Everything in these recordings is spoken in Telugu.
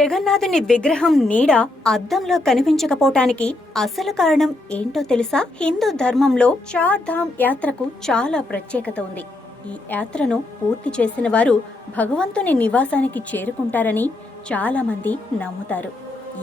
జగన్నాథుని విగ్రహం నీడ అద్దంలో కనిపించకపోవటానికి అసలు కారణం ఏంటో తెలుసా? హిందూ ధర్మంలో చార్ధామ్ యాత్రకు చాలా ప్రత్యేకత ఉంది. ఈ యాత్రను పూర్తి చేసిన వారు భగవంతుని నివాసానికి చేరుకుంటారని చాలా మంది నమ్ముతారు.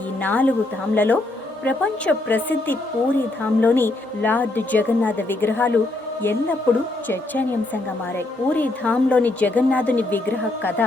ఈ నాలుగు ధామ్లలో ప్రపంచ ప్రసిద్ధి పూరిధామ్లోని లార్డ్ జగన్నాథ విగ్రహాలు ఎల్లప్పుడూ చర్చనీయాంశంగా మారాయి. పూరిధామ్లోని జగన్నాథుని విగ్రహ కథ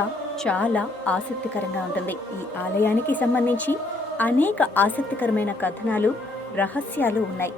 చాలా ఆసక్తికరంగా ఉంటుంది. ఈ ఆలయానికి సంబంధించి అనేక ఆసక్తికరమైన కథనాలు రహస్యాలు ఉన్నాయి.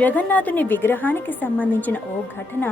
జగన్నాథుని విగ్రహానికి సంబంధించిన ఓ ఘటన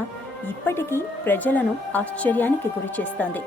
ఇప్పటికీ ప్రజలను ఆశ్చర్యానికి గురిచేస్తోంది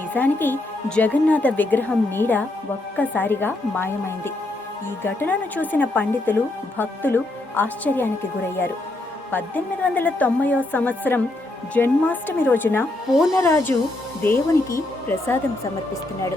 నిజానికి జగన్నాథ విగ్రహం నీడ ఒక్కసారిగా మాయమైంది. ఈ ఘటనను చూసిన పండితులు భక్తులు ఆశ్చర్యానికి గురయ్యారు. పద్దెనిమిది వందల తొంభైవ సంవత్సరం జన్మాష్టమి రోజున పూర్ణరాజు దేవునికి ప్రసాదం సమర్పిస్తున్నాడు.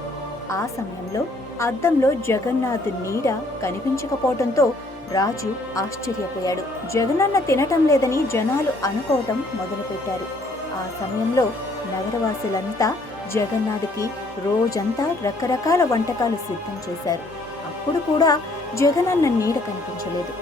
ఆ సమయంలో అద్దంలో జగన్నాథ్ నీడ కనిపించకపోవడంతో రాజు ఆశ్చర్యపోయాడు. జగనన్న తినటం లేదని జనాలు అనుకోవటం మొదలుపెట్టారు. ఆ సమయంలో నగరవాసులంతా జగన్నాథ్కి రోజంతా రకరకాల వంటకాలు సిద్ధం చేశారు. అప్పుడు కూడా జగనన్న నీడ కనిపించలేదు.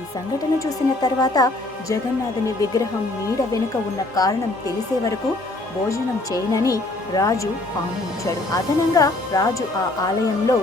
ఈ సంఘటన చూసిన తర్వాత జగన్నాథుని విగ్రహం నీడ వెనుక ఉన్న కారణం తెలిసే వరకు భోజనం చేయనని రాజు హామీ ఇచ్చాడు అదనంగా రాజు ఆ ఆలయంలో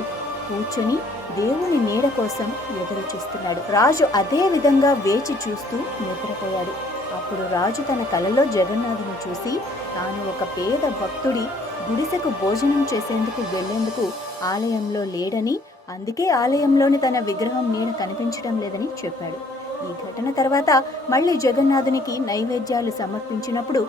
కూర్చొని దేవుని నీడ కోసం ఎదురు చూస్తున్నాడు. రాజు అదే విధంగా వేచి చూస్తూ నిద్రపోయాడు. అప్పుడు రాజు తన కలలో జగన్నాథుని చూసి తాను ఒక పేద భక్తుడి గుడిసెకు భోజనం చేసేందుకు వెళ్ళేందుకు ఆలయంలో లేడని అందుకే ఆలయంలోని తన విగ్రహం నీడ కనిపించడం లేదని చెప్పాడు. ఈ ఘటన తర్వాత మళ్ళీ జగన్నాథునికి నైవేద్యాలు సమర్పించినప్పుడు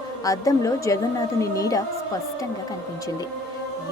అద్దంలో జగన్నాథుని నీడ స్పష్టంగా కనిపించింది.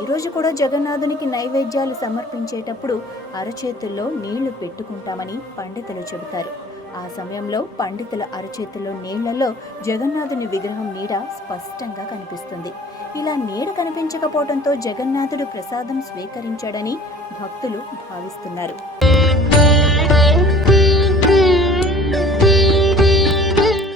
ఈరోజు కూడా జగన్నాథునికి నైవేద్యాలు సమర్పించేటప్పుడు అరచేతుల్లో నీళ్ళు పెట్టుకుంటామని పండితులు చెబుతారు. ఆ సమయంలో పండితుల అరచేతిలో నీళ్ళలో జగన్నాథుని విగ్రహం నీడ స్పష్టంగా కనిపిస్తుంది. ఇలా నీడ కనిపించకపోవడంతో జగన్నాథుడు ప్రసాదం స్వీకరించాడని భక్తులు భావిస్తున్నారు.